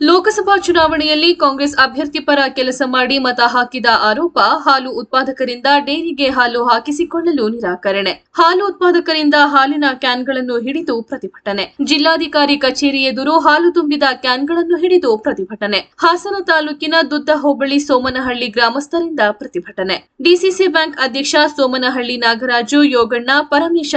ಲೋಕಸಭಾ ಚುನಾವಣೆಯಲ್ಲಿ ಕಾಂಗ್ರೆಸ್ ಅಭ್ಯರ್ಥಿ ಪರ ಕೆಲಸ ಮಾಡಿ ಮತ ಹಾಕಿದ ಆರೋಪ ಹಾಲು ಉತ್ಪಾದಕರಿಂದ ಡೈರಿಗೆ ಹಾಲು ಹಾಕಿಸಿಕೊಳ್ಳಲು ನಿರಾಕರಣೆ. ಹಾಲು ಉತ್ಪಾದಕರಿಂದ ಹಾಲಿನ ಕ್ಯಾನ್ಗಳನ್ನು ಹಿಡಿದು ಪ್ರತಿಭಟನೆ. ಜಿಲ್ಲಾಧಿಕಾರಿ ಕಚೇರಿ ಎದುರು ಹಾಲು ತುಂಬಿದ ಕ್ಯಾನ್ಗಳನ್ನು ಹಿಡಿದು ಪ್ರತಿಭಟನೆ. ಹಾಸನ ತಾಲೂಕಿನ ದುದ್ದ ಹೋಬಳಿ ಸೋಮನಹಳ್ಳಿ ಗ್ರಾಮಸ್ಥರಿಂದ ಪ್ರತಿಭಟನೆ. ಡಿಸಿಸಿ ಬ್ಯಾಂಕ್ ಅಧ್ಯಕ್ಷ ಸೋಮನಹಳ್ಳಿ ನಾಗರಾಜು, ಯೋಗಣ್ಣ, ಪರಮೇಶ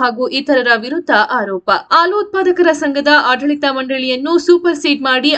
ಹಾಗೂ ಇತರರ ವಿರುದ್ಧ ಆರೋಪ. ಹಾಲು ಉತ್ಪಾದಕರ ಸಂಘದ ಆಡಳಿತ ಮಂಡಳಿಯನ್ನು ಸೂಪರ್ ಸೀಡ್ ಮಾಡಿ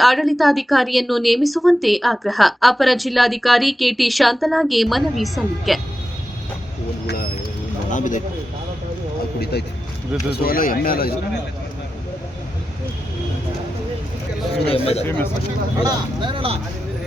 ಆಡಳಿತಾಧಿಕಾರಿಯನ್ನು ನೇಮಿಸುವಂತೆ ಆಗ್ರಹ ಅಪರ ಜಿಲ್ಲಾಧಿಕಾರಿ ಕೆಟಿ ಶಾಂತಲಾಗೆ ಮನವಿ ಸಲ್ಲಿಕೆ.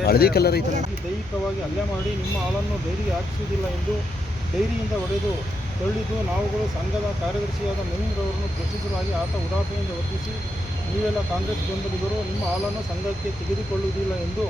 ಹಳದಿ ಕಲರ್ ಐತಲ್ಲ ದೈಹಿಕವಾಗಿ ಹಲ್ಲೆ ಮಾಡಿ ನಿಮ್ಮ ಹಾಲನ್ನು ಡೈರಿಗೆ ಹಾಕಿಸುವುದಿಲ್ಲ ಎಂದು ಡೈರಿಯಿಂದ ಹೊಡೆದು ತಳ್ಳಿದ್ದು ನಾವುಗಳು ಸಂಘದ ಕಾರ್ಯದರ್ಶಿಯಾದ ನವೀನ್ರವರನ್ನು ಪ್ರಶ್ನಿಸಲಾಗಿ ಆತ ಉಡಾಫೆಯಿಂದ ವರ್ತಿಸಿ ನೀವೆಲ್ಲ ಕಾಂಗ್ರೆಸ್ ಬೆಂಬಲಿಗರು ನಿಮ್ಮ ಹಾಲನ್ನು ಸಂಘಕ್ಕೆ ತೆಗೆದುಕೊಳ್ಳುವುದಿಲ್ಲ ಎಂದು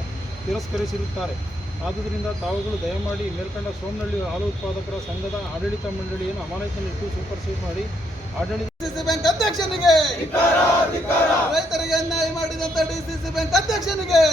ತಿರಸ್ಕರಿಸಿರುತ್ತಾರೆ. ಆದುದರಿಂದ ತಾವುಗಳು ದಯಮಾಡಿ ಮೇಲ್ಕಂಡ ಸೋಮನಹಳ್ಳಿ ಹಾಲು ಉತ್ಪಾದಕರ ಸಂಘದ ಆಡಳಿತ ಮಂಡಳಿಯನ್ನು ಅಮಾನತಿನಲ್ಲಿಟ್ಟು ಸೂಪರ್ ಸೀಟ್ ಮಾಡಿ ಆಡಳಿತ ಡಿಸಿಸಿ ಬ್ಯಾಂಕ್ ಅಧ್ಯಕ್ಷನಿಗೆ. ರೈತರಿಗೆ ಅನ್ಯಾಯ ಮಾಡಿದಂತ ಡಿಸಿಸಿ ಬ್ಯಾಂಕ್ ಅಧ್ಯಕ್ಷನಿಗೆ.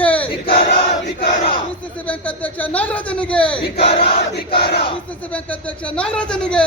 ನಾಗರಾಜನಿಗೆ ಪಿಸಿಸಿ ಬ್ಯಾಂಕ್ ಅಧ್ಯಕ್ಷ ನಾಗರಾಜನಿಗೆ. ಪಿಸಿಸಿ ಬ್ಯಾಂಕ್ ಅಧ್ಯಕ್ಷ ನಾಗರಾಜನಿಗೆ.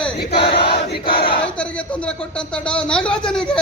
ರೈತರಿಗೆ ತೊಂದರೆ ಕೊಟ್ಟಂತ ಡಾ- ನಾಗರಾಜನಿಗೆ.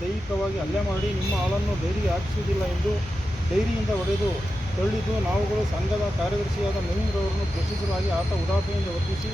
ದೈಹಿಕವಾಗಿ ಹಲ್ಲೆ ಮಾಡಿ ನಿಮ್ಮ ಹಾಲನ್ನು ಡೈರಿಗೆ ಹಾಕಿಸುವುದಿಲ್ಲ ಎಂದು ಡೈರಿಯಿಂದ ಹೊಡೆದು ತಳ್ಳಿದ್ದು ನಾವುಗಳು ಸಂಘದ ಕಾರ್ಯದರ್ಶಿಯಾದ ನವೀನ್ರವರನ್ನು ಪ್ರಶ್ನಿಸಲಾಗಿ ಆತ ಉದಾಹರಣೆಯಿಂದ ವರ್ತಿಸಿ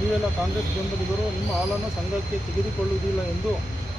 ನೀವೆಲ್ಲ ಕಾಂಗ್ರೆಸ್ ಬೆಂಬಲಿಗರು ನಿಮ್ಮ ಹಾಲನ್ನು ಸಂಘಕ್ಕೆ ತೆಗೆದುಕೊಳ್ಳುವುದಿಲ್ಲ ಎಂದು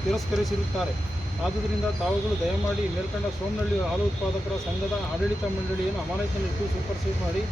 ತಿರಸ್ಕರಿಸಿರುತ್ತಾರೆ. ಆದುದರಿಂದ ತಾವುಗಳು ದಯಮಾಡಿ ಮೇಲ್ಕಂಡ ಸೋಮನಹಳ್ಳಿ ಹಾಲು ಉತ್ಪಾದಕರ ಸಂಘದ ಆಡಳಿತ ಮಂಡಳಿಯನ್ನು ಅಮಾನತಿನಲ್ಲಿಟ್ಟು ಸೂಪರ್ ಸೀಟ್ ಮಾಡಿ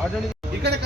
ಆಡಳಿತ ಈ ಕಡೆ